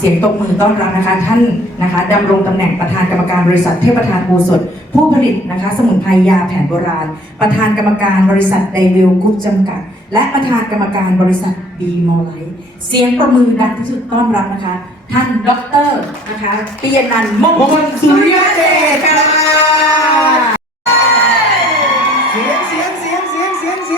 เสียงตบมือต้อนรับนะคะท่านนะคะดำรงตำแหน่งประธานกรรมการบริษัทเทพประธานโอสถ ผู้ผลิตนะคะสมุนไพรยาแผนโบราณ ประธานกรรมการบริษัทไดวิลกรุ๊ปจำกัด และประธานกรรมการบริษัทบีมอลไลเสียงประมือดังที่สุดต้อนรับนะคะ ท่านดอกเตอรนะคะปิยนันท์มงคลสุริยเดชค่ะ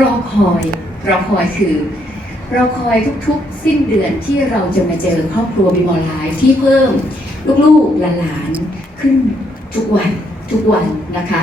รอคอยรอคอยคือเรอคอยทุกๆ สิ้นเดือนที่เราจะมาเจอครอบครัวบีมอลไลฟ์ที่เพิ่มลูกๆหลานๆขึ้นทุกวันทุกวันนะคะ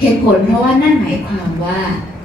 เหตุผลเพราะว่านั่นหมายความว่า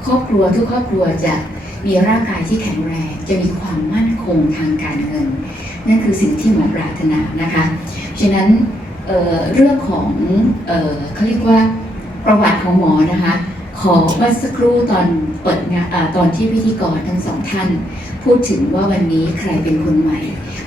ครอบครัวทุกครอบครัวจะมีร่างกายที่แข็งแรงจะมีความมั่นคงทางการเงิน นั่นคือสิ่งที่หมอปรารถนานะคะฉะนั้นเเรื่องของเออเขาเรียกว่าประวัติของหมอนะคะ ขอเมื่อสักครู่ตอนเปิดงานตอนที่พิธีกรทั้งสองท่าน พูดถึงว่าวันนี้ใครเป็นคนใหม่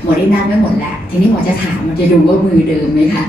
หมอได้นับไว้หมดแล้ว ทีนี้หมอจะถามมันจะดูว่ามือเดิมไหมคะ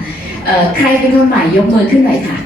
เอ่อใครเป็นคนใหม่ยกมือขึ้นหน่อยค่ะ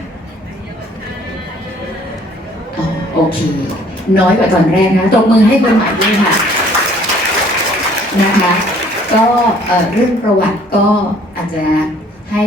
อ๋อโอเค น้อยกว่าตอนแรกนะตบมือให้คนใหม่ด้วยค่ะนะคะ ก็เรื่องประวัติก็อาจจะให้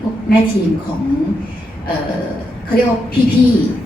พวกแม่ทีมของเอ่อเขาเรียกว่าพี่ๆ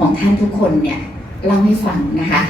ของท่านทุกคนเนี่ยเล่าให้ฟังนะคะ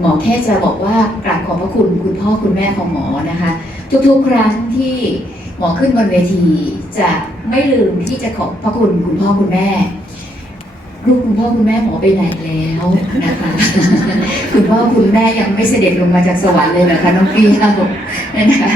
หมอแค่จะบอกว่ากราบขอบพระคุณคุณพ่อคุณแม่ของหมอนะคะ ทุกๆครั้งที่หมอขึ้นบนเวทีจะไม่ลืมที่จะขอบพระคุณคุณพ่อคุณแม่ลูกคุณพ่อคุณแม่หมอไปไหนแล้วนะคะคุณพ่อคุณแม่ยังไม่เสด็จลงมาจากสวรรค์เลยนะคะน้องปีครับผมนะคะ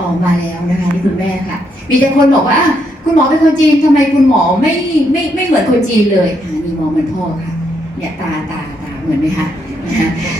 ออกมาแล้วนะคะนี่คุณแม่ค่ะ มีแต่คนบอกว่า คุณหมอเป็นคนจีนทำไมคุณหมอไม่ไม่ไม่เหมือนคนจีนเลยอ่านี่หมอเหมือนพ่อค่ะเนี่ยตาตาตาเหมือนไหมคะ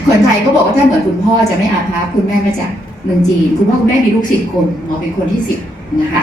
คนไทยก็บอกว่าถ้าเหมือนคุณพ่อจะไม่อาภัพคุณแม่มาจากเมืองจีน คุณพ่อคุณแม่มีลูกสิบคนหมอเป็นคนที่สิบนะคะ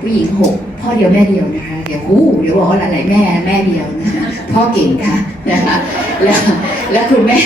ผู้หญิงหกพ่อเดียวแม่เดียวนะคะเดี๋ยวคู่เดี๋ยวบอกว่าหลายๆแม่แม่เดียวนะคะพ่อเก่งค่ะนะคะแล้วแล้วคุณแม่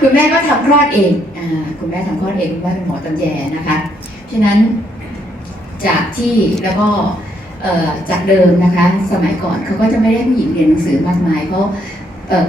คุณแม่ก็ทำคลอดเองอ่าคุณแม่ทำคลอดเองคุณแม่เป็นหมอตำแยนะคะฉะนั้นจากที่แล้วก็ จากเดิมนะคะ สมัยก่อนเขาก็จะไม่ได้ผู้หญิงเรียนหนังสือมากมายเพราะ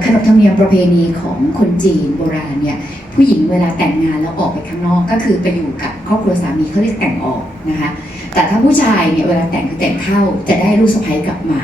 ขนบธรรมเนียมประเพณีของคนจีนโบราณเนี่ยผู้หญิงเวลาแต่งงานแล้วออกไปข้างนอกก็คือไปอยู่กับครอบครัวสามีเขาเรียกแต่งออกนะคะแต่ถ้าผู้ชายเนี่ยเวลาแต่งคือแต่งเข้าจะได้ลูกสะใภ้กลับมา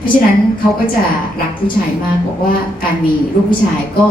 เพราะฉะนั้นเขาก็จะรักผู้ชายมากบอกว่าการมีลูกผู้ชายก็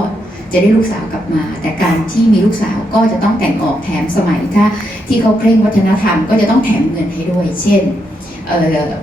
จะได้ลูกสาวกลับมา แต่การที่มีลูกสาวก็จะต้องแต่งออกแถมสมัยถ้าที่เขาเคร่งวัฒนธรรมก็จะต้องแถมเงินให้ด้วย เช่น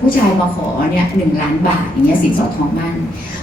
ผู้ชายมาขอเนี่ยหนึ่งล้านบาทอย่างเงี้ยสินสอดทองมั่น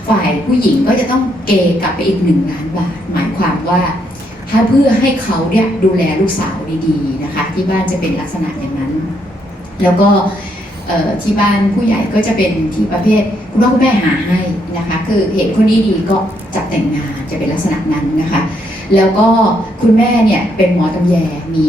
ฝ่ายผู้หญิงก็จะต้องเกกลับไปอีกหนึ่งล้านบาท หมายความว่าถ้าเพื่อให้เขาเนี่ยดูแลลูกสาวดีๆนะคะ ที่บ้านจะเป็นลักษณะอย่างนั้น แล้วก็ที่บ้านผู้ใหญ่ก็จะเป็นที่ประเภทคุณพ่อคุณแม่หาให้นะคะ คือเห็นคนนี้ดีก็จับแต่งงานจะเป็นลักษณะนั้นนะคะ แล้วก็คุณแม่เนี่ยเป็นหมอตำแยมี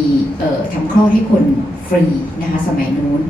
ทำคลอดให้คนฟรีนะคะ สมัยนู้น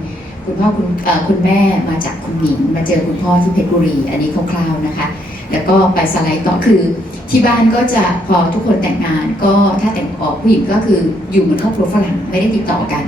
คุณพ่อคุณคุณแม่มาจากคุณหมิง มาเจอคุณพ่อที่เพชรบุรี อันนี้คร่าวๆนะคะ แล้วก็ไปสไลด์ต่อคือ ที่บ้านก็จะพอทุกคนแต่งงาน ก็ถ้าแต่งออกผู้หญิงก็คืออยู่เหมือนครอบครัวฝรั่งไม่ได้ติดต่อกัน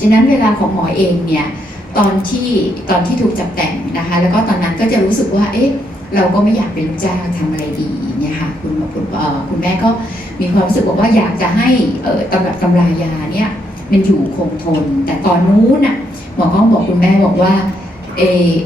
ฉะนั้นเวลาของหมอเองเนี่ยตอนที่ตอนที่ถูกจับแต่งนะคะ แล้วก็ตอนนั้นก็จะรู้สึกว่าเอ๊ะเราก็ไม่อยากเป็นลูกจ้างทำอะไรดีเนี่ยค่ะคุณหมอคุณเอ่อคุณแม่ก็มีความรู้สึกบอกว่าอยากจะให้ตำรับตำรายาเนี่ยมันอยู่คงทน แต่ตอนนู้นน่ะ หมอก็บอกคุณแม่บอกว่าเอ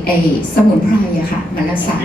เอสมุนไพรอะค่ะ มันรักษา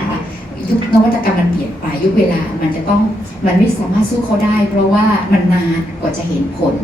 ยุคนวัตกรรมมันเปลี่ยนไปยุคเวลามันจะต้องมันไม่สามารถสู้เขาได้ เพราะว่ามันนานกว่าจะเห็นผล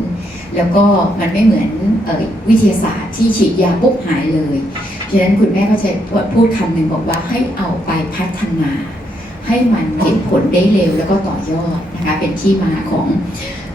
แล้วก็มันไม่เหมือนออวิทยาศาสตร์ที่ฉีดยาปุ๊บหายเลยฉะนั้นคุณแม่ก็จะพูดคำหนึ่งบอกว่าให้เอาไปพัฒนา ให้มันเห็นผลได้เร็วแล้วก็ต่อยอดนะคะ เป็นที่มาของ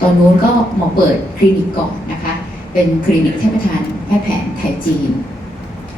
ตอนนู้นก็หมอเปิดคลินิกก่อนนะคะ เป็นคลินิกเทพทาน ทย์แผนไทยจีน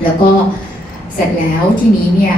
แล้วก็เสร็จแล้วทีนี้เนี่ย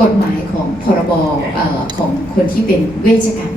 กฎหมายของพรบออของคนที่เป็นเวชกรรม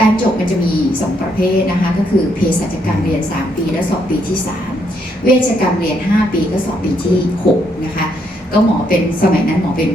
การจบมันจะมี 2 ประเภทนะคะ ก็คือเภสัชกรรมเรียน 3 ปีและสอบปีที่ 3 เวชกรรมเรียน 5 ปีก็สอบปีที่ 6 นะคะ ก็หมอเป็นสมัยนั้นหมอเป็น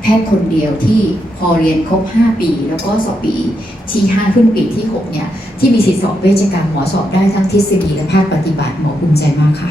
แพทย์คนเดียวที่พอเรียนครบ 5 ปี แล้วก็สอบปีที่ 5 ขึ้นปีที่ 6 เนี่ย ที่มีสิทธิสอบเวชกรรมหมอสอบได้ทั้งทฤษฎีและภาคปฏิบัติหมอภูมิใจมากค่ะ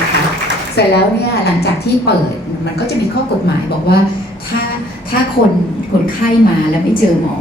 นะคะเส ร็จแล้วเนี่ยหลังจากที่เปิดมันก็จะมีข้อกฎหมายบอกว่าถ้าถ้าคนคนไข้มาแล้วไม่เจอหมอ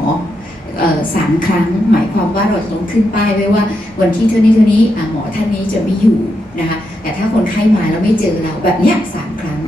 สามครั้ง หมายความว่าเราจะต้องขึ้นป้ายไว้ว่า วันที่เท่านี้เท่านี้หมอท่านนี้จะไม่อยู่นะคะแต่ถ้าคนไข้มาแล้วไม่เจอเราแบบเนี้ยสามครั้ง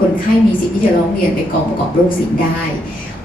คนไข้มีสิทธิ์ที่จะร้องเรียนไปกองประกอบโรคศิลป์ได้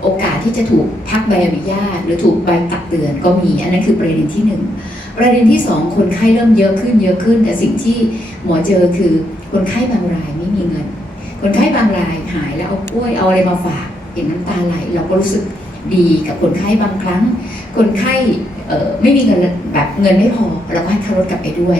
โอกาสที่จะถูกพักใบอนุญาต หรือถูกใบตักเตือนก็มี อันนั้นคือประเด็นที่หนึ่ง ประเด็นที่สองคนไข้เริ่มเยอะขึ้นเยอะขึ้น แต่สิ่งที่หมอเจอคือคนไข้บางรายไม่มีเงิน คนไข้บางรายหายแล้วเอากล้วยเอาอะไรมาฝากเห็นน้ำตาไหลเราก็รู้สึกดีกับคนไข้บางครั้ง คนไข้ไม่มีเงินแบบเงินไม่พอเราก็ให้ค่ารถกลับไปด้วย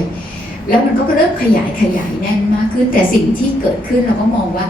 แล้วมันก็เริ่มขยายขยายแน่นมากขึ้น แต่สิ่งที่เกิดขึ้นเราก็มองว่า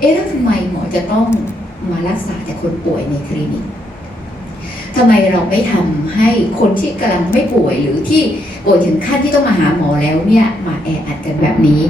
เอ๊ะแล้วทำไมหมอจะต้องมารักษาแต่คนป่วยในคลินิก ทำไมเราไม่ทำให้คนที่กำลังไม่ป่วยหรือที่ป่วยถึงขั้นที่ต้องมาหาหมอแล้วเนี่ยมาแออัดกันแบบนี้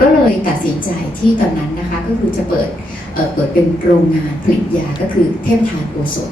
ก็เลยตัดสินใจที่ตอนนั้นนะคะก็คือจะเปิดเเปิดเป็นโรงงานผลิตยาก็คือเทพทานโอสถ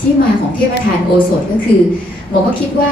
ที่มาของเทพทานโอสถก็คือหมอก็คิดว่า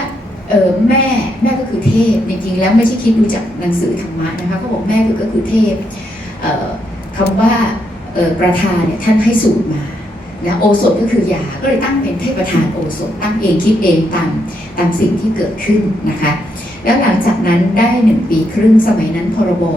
แม่แม่ก็คือเทพจริงๆแล้วไม่ใช่คิดดูจากหนังสือธรรมะนะคะเขาบอกแม่คือก็คือเทพเอ่อคำว่าประธานเนี่ยท่านให้สูตรมา นะโอสถก็คือยาก็เลยตั้งเป็นเทพประธานโอสถตั้งเองคิดเองตามตามสิ่งที่เกิดขึ้นนะคะ แล้วหลังจากนั้นได้หนึ่งปีครึ่งสมัยนั้นพรบอ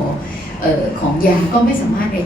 อของยาก็ไม่สามารถไป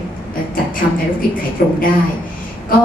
จัดทำในธุรกิจขายตรงได้ ก็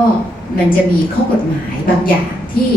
มันจะมีข้อกฎหมายบางอย่างที่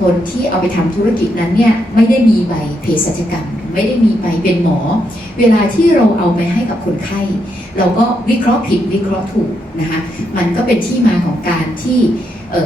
คนที่เอาไปทำธุรกิจนั้นเนี่ยไม่ได้มีใบเภสัชกรรม ไม่ได้มีใบเป็นหมอ เวลาที่เราเอาไปให้กับคนไข้ เราก็วิเคราะห์ผิดวิเคราะห์ถูกนะคะมันก็เป็นที่มาของการที่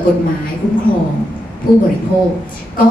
กฎหมายคุ้มครองผู้บริโภค ก็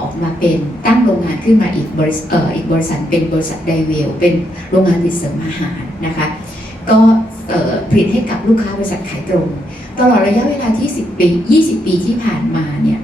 ออกมาเป็นตั้งโรงงานขึ้นมาอีกบริษัทเอ่ออีกบริษัทเป็นบริษัทไดเวลเป็นโรงงานผลิตเสริมอาหารนะคะก็เอ่อผลิตให้กับลูกค้าบริษัทขายตรง ตลอดระยะเวลาที่ 10 ปี 20 ปีที่ผ่านมาเนี่ย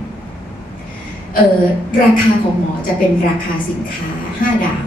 ราคาของหมอจะเป็นราคาสินค้า 5 ดาว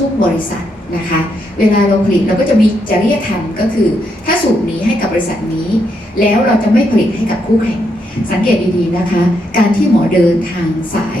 ทุกๆบริษัทนะคะ เวลาเราผลิตเราก็จะมีจริยธรรมก็คือ ถ้าสูตรนี้ให้กับบริษัทนี้ แล้วเราจะไม่ผลิตให้กับคู่แข่ง สังเกตดีๆนะคะ การที่หมอเดินทางสาย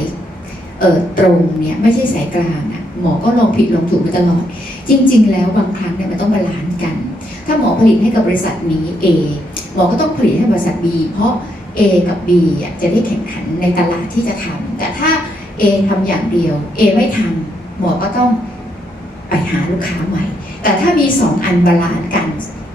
ตรงเนี่ยไม่ใช่สายกลางอะหมอก็ลองผิดลองถูกมาตลอด จริง ๆ แล้วบางครั้งเนี่ยมันต้องบาลานซ์กัน ถ้าหมอผลิตให้กับบริษัทนี้ A หมอก็ต้องผลิตให้บริษัท B เพราะ A กับ B จะได้แข่งขันในตลาดที่จะทำแต่ถ้า A ทำอย่างเดียว A ไม่ทำหมอก็ต้องไปหาลูกค้าใหม่ แต่ถ้ามีสองอันบาลานซ์กัน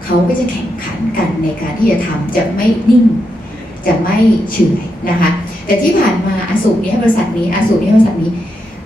เขาก็จะแข่งขันกันในการที่จะทำจะไม่นิ่ง จะไม่เฉื่อยนะคะ แต่ที่ผ่านมาอาสูรนี้บริษัทนี้อาสูรนี้บริษัทนี้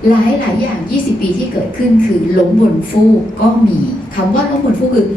หลายหลายอย่าง 20 ปีที่เกิดขึ้นคือล้มบนฟูกก็มีคำว่าล้มบนฟูกคือ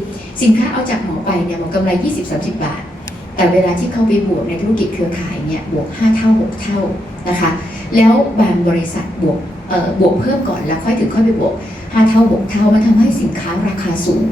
สินค้าเอาจากหมอไปเนี่ยหมอกำไร 20-30 บาท แต่เวลาที่เขาไปบวกในธุรกิจเครือข่ายเนี่ยบวก 5 เท่า 6 เท่านะคะ แล้วบางบริษัทบวกเอ่อบวกเพิ่มก่อนแล้วค่อยถึงค่อยไปบวก 5 เท่า 6 เท่ามันทำให้สินค้าราคาสูง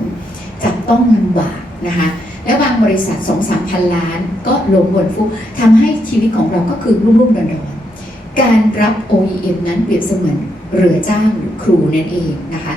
จับต้องลำบากนะคะแล้วบางบริษัท 2-3 พันล้าน ก็ล้มบนฟุกทำให้ชีวิตของเราก็คือรุ่มรุ่มดอนดอนๆการรับ OEM นั้นเปรียบเสมือนเรือจ้างหรือครูนั่นเองนะคะ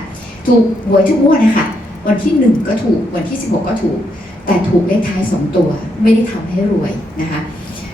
ถูกหวยทุกงวดนะคะวันที่ 1 ก็ถูกวันที่ 16 ก็ถูก แต่ถูกเลขท้าย2ตัว ไม่ได้ทำให้รวยนะคะ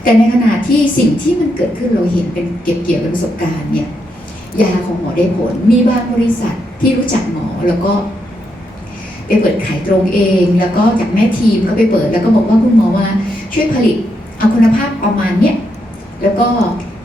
แต่ในขณะที่สิ่งที่มันเกิดขึ้นเราเห็นเป็นเก็บเกี่ยวกับประสบการณ์เนี่ยยาของหมอได้ผล มีบางบริษัทที่รู้จักหมอแล้วก็ไปเปิดขายตรงเอง แล้วก็จากแม่ทีมก็ไปเปิด แล้วก็บอกว่าคุณหมอว่าช่วยผลิตเอาคุณภาพประมาณเนี้ยแล้วก็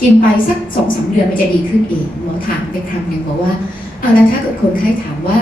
กินไปสักสองสามเดือนมันจะดีขึ้นเองหมอถามไปครั้งหนึ่งบอกว่าเอาแล้วถ้าเกิดคนไข้ถามว่า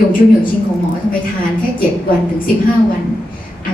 ยงชุนยงชิงของหมอทำไมทานแค่7วันถึง15วัน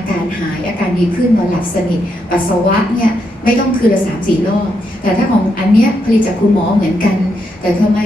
อาการหายอาการดีขึ้นนอนหลับสนิท ปัสสาวะเนี่ยไม่ต้องคืนละสามสี่รอบแต่ถ้าของอันเนี้ยผลิตจากคุณหมอเหมือนกัน แต่ทำไม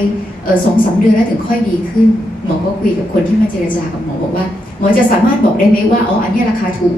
สองสามเดือนแล้วถึงค่อยดีขึ้น หมอก็คุยกับคนที่มาเจรจากับหมอบอกว่า หมอจะสามารถบอกได้ไหมว่าอ๋ออันเนี้ยราคาถูก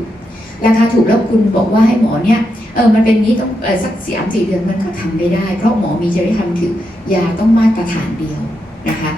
ราคาถูกแล้วคุณบอกว่าให้หมอเนี่ยเออมันเป็นนี้ต้องสักสี่สามสี่เดือนมันก็ทำไม่ได้ เพราะหมอมีจริยธรรมคือยาต้องมาตรฐานเดียวนะคะ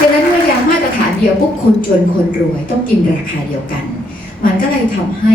ฉะนั้นเมื่อยามาตรฐานเดียวปุ๊บคนจนคนรวยต้องกินราคาเดียวกัน มันก็เลยทำให้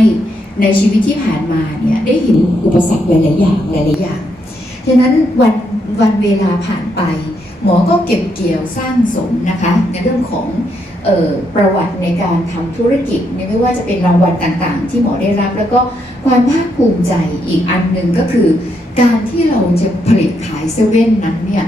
ในชีวิตที่ผ่านมาเนี่ยได้เห็นอุปสรรคหลายๆอย่างหลายๆอย่างฉะนั้นวันวันเวลาผ่านไป หมอก็เก็บเกี่ยวสร้างสมนะคะในเรื่องของออประวัติในการทำธุรกิจไม่ว่าจะเป็นรางวัลต่างๆ ที่หมอได้รับ แล้วก็ความภาคภูมิใจอีกอันหนึ่งก็คือ การที่เราจะผลิตขายเซเว่นนั้นเนี่ย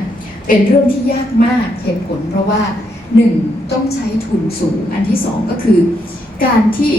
เป็นเรื่องที่ยากมากเหตุผล เพราะว่าหนึ่งต้องใช้ทุนสูง อันที่สองก็คือ การที่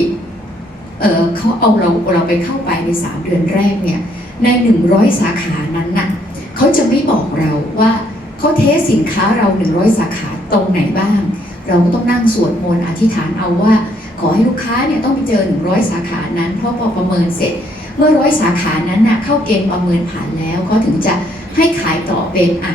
เเขาเอาเราเราไปเข้าไปใน 3 เดือนแรกเนี่ยใน 100 สาขานั้นน่ะเขาจะไม่บอกเราว่าเขาเทสสินค้าเรา 100 สาขาตรงไหนบ้าง เราก็ต้องนั่งสวดมนต์อธิษฐานเอาว่า ขอให้ลูกค้าเนี่ยต้องไปเจอ 100 สาขานั้น เพราะพอประเมินเสร็จ เมื่อร้อยสาขานั้นน่ะเข้าเกณฑ์ประเมินผ่านแล้วก็ถึงจะให้ขายต่อเป็นอะ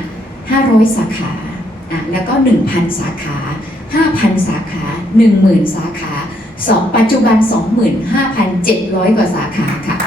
500 สาขาอะแล้วก็ 1,000 สาขา 5,000 สาขา 10,000 สาขาสองปัจจุบัน 25,700 กว่าสาขาค่ะ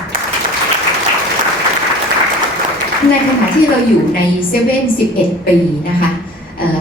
ในขณะที่เราอยู่ในเซเว่น11 ปีนะคะ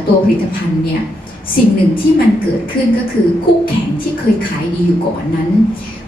ตัวผลิตภัณฑ์เนี่ยสิ่งหนึ่งที่มันเกิดขึ้นก็คือคู่แข่งที่เคยขายดีอยู่ก่อนนั้น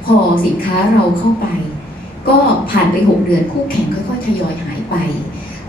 พอสินค้าเราเข้าไป ก็ผ่านไป 6 เดือนคู่แข่งค่อยๆทยอยหายไป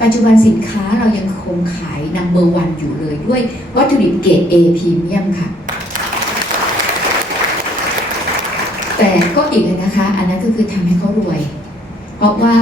ปัจจุบันสินค้าเรายังคงขายนัมเบอร์วันอยู่เลยด้วยวัตถุดิบเกรด A พรีเมียมค่ะ แต่ก็อีกนะคะ อันนั้นก็คือทำให้เขารวย เพราะว่า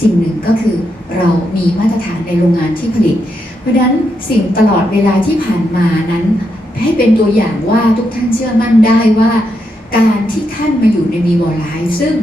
สิ่งหนึ่งก็คือเรามีมาตรฐานในโรงงานที่ผลิต เพราะฉะนั้นสิ่งตลอดเวลาที่ผ่านมานั้น ให้เป็นตัวอย่างว่าทุกท่านเชื่อมั่นได้ว่า การที่ท่านมาอยู่ในวีวอลไลฟ์ซึ่ง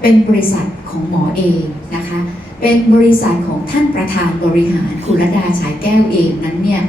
เป็นบริษัทของหมอเองนะคะ เป็นบริษัทของท่านประธานบริหารคุณรดาฉายแก้วเองนั้นเนี่ย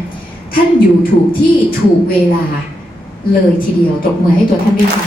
ท่านอยู่ถูกที่ถูกเวลาเลยทีเดียวตบมือให้ตัวท่านด้วยค่ะ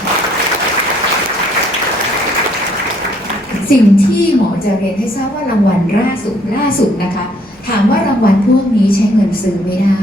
สิ่งที่หมอจะเรียนให้ทราบว่ารางวัลล่าสุดล่าสุดนะคะ ถามว่ารางวัลพวกนี้ใช้เงินซื้อไม่ได้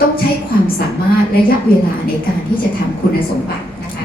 ต้องใช้ความสามารถและระยะเวลาในการที่จะทำคุณสมบัตินะคะ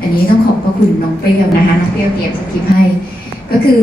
อันนี้ต้องขอบพระคุณน้องเปรี้ยวนะคะน้องเปรี้ยวเตรียมสคริปให้ ก็คือ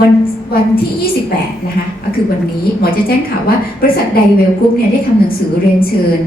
วันวันที่ 28 นะคะก็คือวันนี้หมอจะแจ้งข่าวว่า บริษัทไดเวลกรุ๊ปเนี่ยได้ทำหนังสือเรียนเชิญ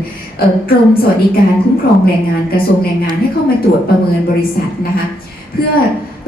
กรมสวัสดิการคุ้มครองแรงงานกระทรวงแรงงานให้เข้ามาตรวจประเมินบริษัทนะคะเพื่อ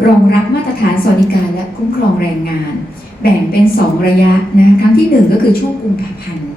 รองรับมาตรฐานสวัสดิการและคุ้มครองแรงงาน แบ่งเป็น 2 ระยะนะคะครั้งที่ 1 ก็คือช่วงกุมภาพันธ์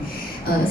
เอ่อ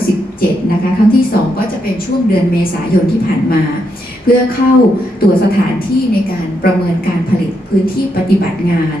2567 นะคะครั้งที่ 2 ก็จะเป็นช่วงเดือนเมษายนที่ผ่านมา เพื่อเข้าตรวจสถานที่ในการประเมินการผลิตพื้นที่ปฏิบัติงาน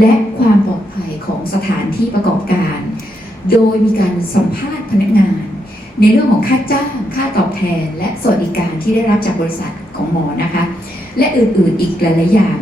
และความปลอดภัยของสถานที่ประกอบการ โดยมีการสัมภาษณ์พนักงาน ในเรื่องของค่าจ้างค่าตอบแทน และสวัสดิการที่ได้รับจากบริษัทของหมอนะคะ และอื่นๆอีกหลายๆอย่าง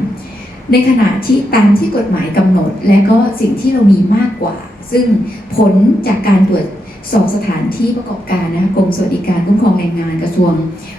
ในขณะที่ตามที่กฎหมายกำหนด และก็สิ่งที่เรามีมากกว่า ซึ่งผลจากการตรวจ สอบสถานที่ประกอบการนะคะกรมสวัสดิการคุ้มครองแรงงานกระทรวง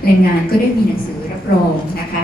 แรงงานก็ได้มีหนังสือรับรองนะคะ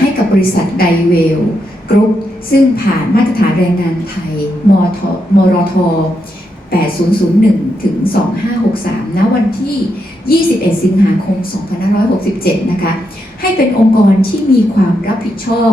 ให้กับบริษัทไดเวลกรุ๊ปซึ่งผ่านมาตรฐานแรงงานไทยมทมรท 8001 ถึง 2563 ณ วันที่ 21 สิงหาคม 2567 นะคะ ให้เป็นองค์กรที่มีความรับผิดชอบ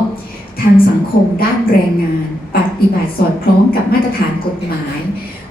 ทางสังคมด้านแรงงาน ปฏิบัติสอดคล้องกับมาตรฐานกฎหมาย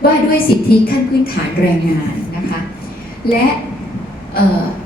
ว่าด้วยสิทธิขั้นพื้นฐานแรงงานนะคะ และเ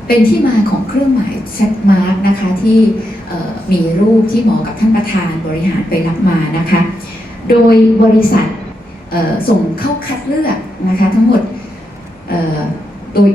เป็นที่มาของเครื่องหมายแซดมาร์กนะคะที่มีรูปที่หมอกับท่านประธานบริหารไปรับมานะคะ โดยบริษัทส่งเข้าคัดเลือกนะคะทั้งหมดโดย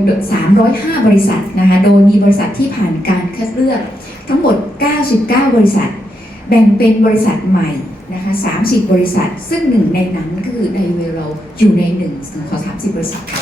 305 บริษัทนะคะโดยมีบริษัทที่ผ่านการคัดเลือกทั้งหมด 99 บริษัท แบ่งเป็นบริษัทใหม่ นะคะ30 บริษัท ซึ่งหนึ่งในนั้นก็คือไดเวลเราอยู่ในหนึ่งของ30 บริษัทค่ะ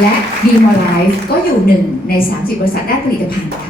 และ d m o Life ก็อยู่หนึ่งใน 30 บริษัทด้านผลิตภัณฑ์ค่ะ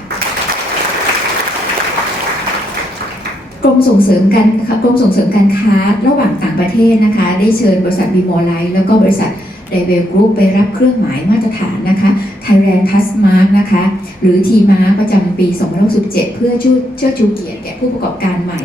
กรมส่งเสริมการนะคะกรมส่งเสริมการค้าระหว่างต่างประเทศนะคะ ได้เชิญบริษัทบีมอลไลท์แล้วก็บริษัทไดเวลกรุ๊ปไปรับเครื่องหมายมาตรฐานนะคะ Thailand p a s m a r k นะคะ หรือ t m a r k ประจำปี 2067เพื่อช่วยเชิดชูเกียรติแก่ผู้ประกอบการใหม่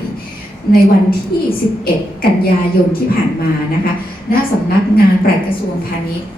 ในวันที่ 11 กันยายนที่ผ่านมานะคะหน้าสำนักงานปลัดกระทรวงพาณิชย์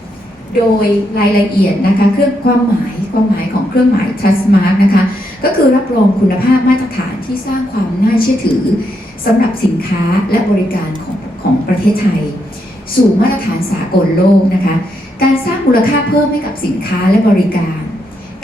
โดยรายละเอียดนะคะ เครื่องความหมายความหมายของเครื่องหมาย Trust Mark นะคะ ก็คือรับรองคุณภาพมาตรฐานที่สร้างความน่าเชื่อถือสำหรับสินค้าและบริการของของประเทศไทย สู่มาตรฐานสากลโลกนะคะ การสร้างมูลค่าเพิ่มให้กับสินค้าและบริการ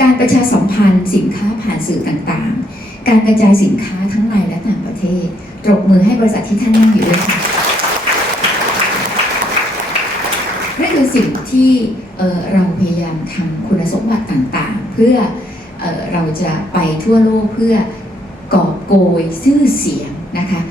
การประชาสัมพันธ์สินค้าผ่านสื่อต่างๆ การกระจายสินค้าทั้งในและต่างประเทศตบมือให้บริษัทที่ท่านนั่งอยู่ด้วยค่ะนั่นคือสิ่งที่เเราพยายามทำคุณสมบัติต่างๆ เพื่อเอเราจะไปทั่วโลกเพื่อกอบโกยชื่อเสียงนะคะ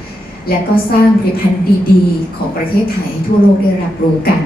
และก็สร้างผลิตภัณฑ์ดีๆ ของประเทศไทยทั่วโลกได้รับรู้กัน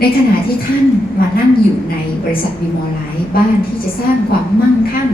ในขณะที่ท่านมานั่งอยู่ในบริษัทวีมอลไลท์บ้านที่จะสร้างความมั่งคั่ง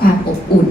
ความอบอุ่น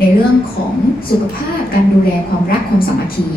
ในเรื่องของสุขภาพการดูแลความรักความสามัคคี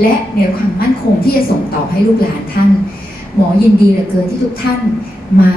และในความมั่นคงที่จะส่งต่อให้ลูกหลานท่าน หมอยินดีเหลือเกินที่ทุกท่านมา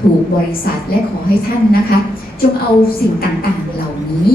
ถูกบริษัทและขอให้ท่านนะคะ จงเอาสิ่งต่างๆเหล่านี้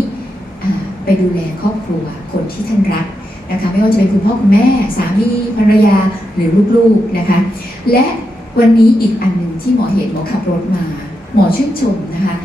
ไปดูแลครอบครัวคนที่ท่านรักนะคะ ไม่ว่าจะเป็นคุณพ่อคุณแม่สามีภรรยาหรือลูกๆนะคะ และ วันนี้อีกอันหนึ่งที่หมอเห็นหมอขับรถมา หมอชื่นชมนะคะ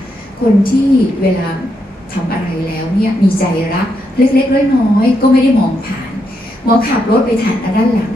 คนที่เวลาทำอะไรแล้วเนี่ยมีใจรักเล็กๆน้อยๆก็ไม่ได้มองผ่าน หมอขับรถไปถ่านด้านหลัง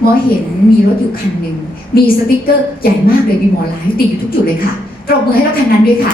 หมอเห็นมีรถอยู่คันหนึ่งมีสติกเกอร์ใหญ่มากเลยมีหมอหลายติดอยู่ทุกจุดเลยค่ะปรบมือให้รถคันนั้นด้วยค่ะ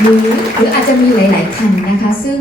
หรือหรืออาจจะมีหลาย ๆ คันนะคะ ซึ่ง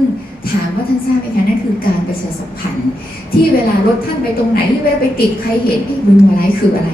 ถามว่าท่านทราบไหมคะนั่นคือการประชาสัมพันธ์ ที่เวลารถท่านไปตรงไหนเวลาไปติดใครเห็นไอ้วินมอไลท์คืออะไร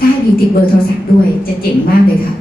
ถ้าดีติดเบอร์โทรศัพท์ด้วยจะเจ๋งมากเลยค่ะ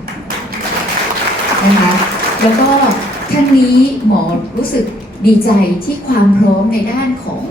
นะคะแล้วก็ท่านนี้หมอรู้สึกดีใจที่ความพร้อมในด้านของ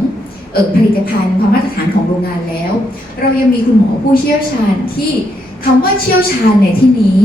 ออผลิตภัณฑ์ความมาตรฐานของโรงงานแล้ว เรายังมีคุณหมอผู้เชี่ยวชาญที่คำว่าเชี่ยวชาญในที่นี้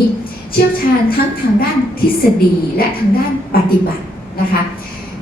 เชี่ยวชาญทั้งทางด้านทฤษฎีและทางด้านปฏิบัตินะคะ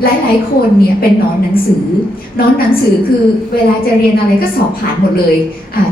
หลายๆ คนเนี่ยเป็นนอนหนังสือนอนหนังสือคือเวลาจะเรียนอะไรก็สอบผ่านหมดเลย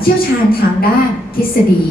เชี่ยวชาญทางด้านทฤษฎี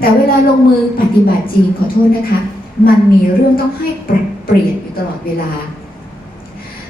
แต่เวลาลงมือปฏิบัติจริงขอโทษนะคะ มันมีเรื่องต้องให้ปรับเปลี่ยนอยู่ตลอดเวลา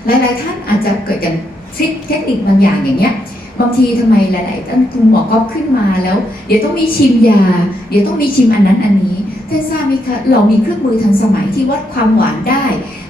หลายๆ ท่านอาจจะเกิดจากทริคเทคนิคบางอย่างอย่างเงี้ยบางทีทำไมหลาย ๆ ท่านคุณหมอก็ขึ้นมาแล้ว เดี๋ยวต้องมีชิมยา เดี๋ยวต้องมีชิมอันนั้นอันนี้ ท่านทราบไหมคะเรามีเครื่องมือทันสมัยที่วัดความหวานได้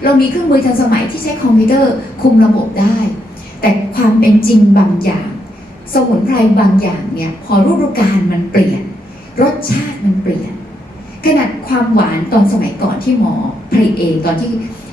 เรามีเครื่องมือทันสมัยที่ใช้คอมพิวเตอร์คุมระบบได้ แต่ความเป็นจริงบางอย่าง สมุนไพรบางอย่างเนี่ยพอฤดูกาลมันเปลี่ยน รสชาติมันเปลี่ยนขนาดความหวานตอนสมัยก่อนที่หมอผลิตเองตอนที่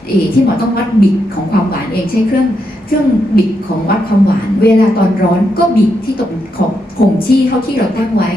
เอที่หมอต้องวัดบิดของความหวานเองใช้เครื่องเครื่องบิดของวัดความหวาน เวลาตอนร้อนก็บิดที่ตรงของผงชี่เข้าที่เราตั้งไว้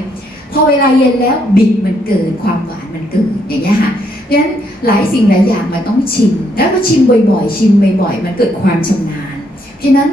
พอเวลาเย็นแล้วบิดมันเกินความหวานมันเกินอย่างเงี้ยค่ะเพราะฉะนั้นหลายสิ่งหลายอย่างมันต้องชิม แล้วก็ชิมบ่อยๆ ชิมบ่อยๆ มันเกิดความชำนาญ เพราะฉะนั้น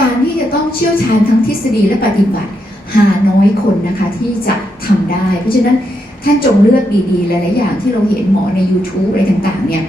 การที่จะต้องเชี่ยวชาญทั้งทฤษฎีและปฏิบัติ หาน้อยคนนะคะที่จะทำได้ เพราะฉะนั้นท่านจงเลือกดีๆ หลายๆอย่างที่เราเห็นหมอใน YouTube อะไรต่างๆ เนี่ย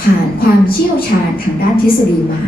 ผ่านความเชี่ยวชาญทางด้านทฤษฎีมา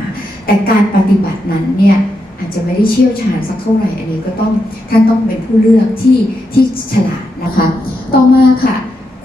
แต่การปฏิบัตินั้นเนี่ย อาจจะไม่ได้เชี่ยวชาญสักเท่าไหร่อันนี้ก็ต้องท่านต้องเป็นผู้เลือกที่ที่ฉลาดนะคะ ต่อมาค่ะ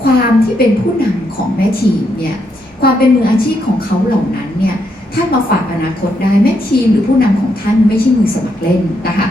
ความที่เป็นผู้นำของแม่ทีมเนี่ยความเป็นมืออาชีพของเขาเหล่านั้นเนี่ยท่านมาฝากอนาคตได้แม่ทีมหรือผู้นำของท่านไม่ใช่มือสมัครเล่นนะคะ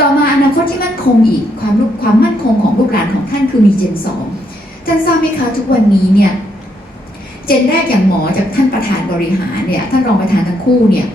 ต่อมาอนาคตที่มั่นคงอีกความความมั่นคงของลูกหลานของท่านคือมีเจนสองท่านทราบไหมคะทุกวันนี้เนี่ยเจนแรกอย่างหมอจากท่านประธานบริหารเนี่ยท่านรองประธานทั้งคู่เนี่ย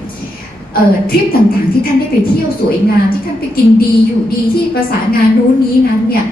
ทริปต่างๆ ที่ท่านได้ไปเที่ยวสวยงามที่ท่านไปกินดีอยู่ดีที่ประสานงานนู้นนี้นั้นเนี่ย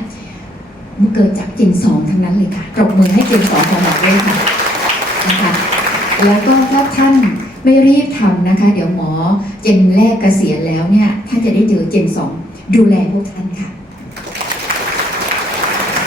มันเกิดจากเจนสองทั้งนั้นเลยค่ะปรบมือให้เจนสองของหมอด้วยค่ะนะคะแล้วก็ถ้าท่านไม่รีบทำนะคะ เดี๋ยวหมอเจนแรกเกษียณแล้วเนี่ยท่านจะได้เจอเจนสองดูแลพวกท่านค่ะ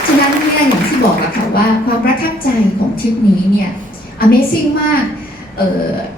ฉะนั้นเนี่ยอย่างที่บอกอะค่ะว่าความประทับใจของทริปนี้เนี่ย Amazing มาก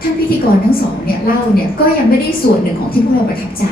ท่านพิธีกรทั้งสองเนี่ยเล่าเนี่ยก็ยังไม่ได้ส่วนหนึ่งของที่พวกเราประทับใจ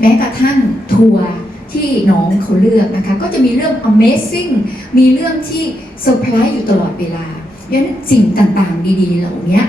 แม้กระทั่งทัวร์ที่น้องเขาเลือกนะคะ ก็จะมีเรื่อง Amazing มีเรื่องที่เซอร์ไพรส์อยู่ตลอดเวลาเพราะฉะนั้นสิ่งต่างๆ ดีๆ เหล่านี้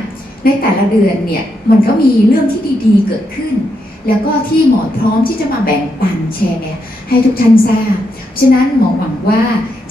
ในแต่ละเดือนเนี่ยมันก็มีเรื่องที่ดีๆ เกิดขึ้น แล้วก็ที่หมอพร้อมที่จะมาแบ่งปันแชร์ให้ทุกท่านทราบ ฉะนั้นหมอหวังว่า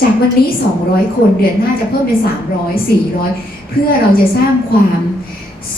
จากวันนี้ 200 คนเดือนหน้าจะเพิ่มเป็น 300 400 เพื่อเราจะสร้างความ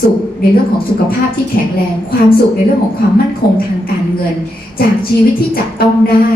สุขในเรื่องของสุขภาพที่แข็งแรง ความสุขในเรื่องของความมั่นคงทางการเงิน จากชีวิตที่จับต้องได้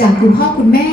จากคุณพ่อคุณแม่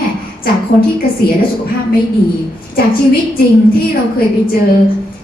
จากคนที่เกษียณและสุขภาพไม่ดี จากชีวิตจริงที่เราเคยไปเจอ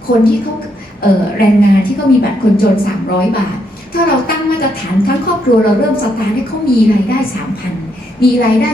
คนที่เขาเแรงงานที่เขามีบัตรคนจน 300 บาท ถ้าเราตั้งมาตรฐานทั้งครอบครัวเราเริ่มสตาร์ทให้เขามีรายได้ 3,000 มีรายได้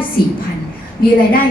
4,000 มีรายได้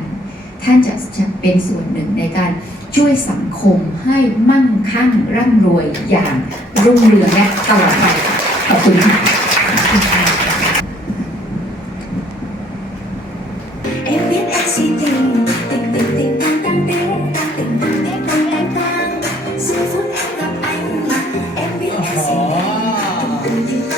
5,000 ท่านจะเป็นส่วนหนึ่งในการ ช่วยสังคมให้มั่งคั่งร่ำรวยอย่างรุ่งเรืองและตลอดไปขอบคุณค่ะ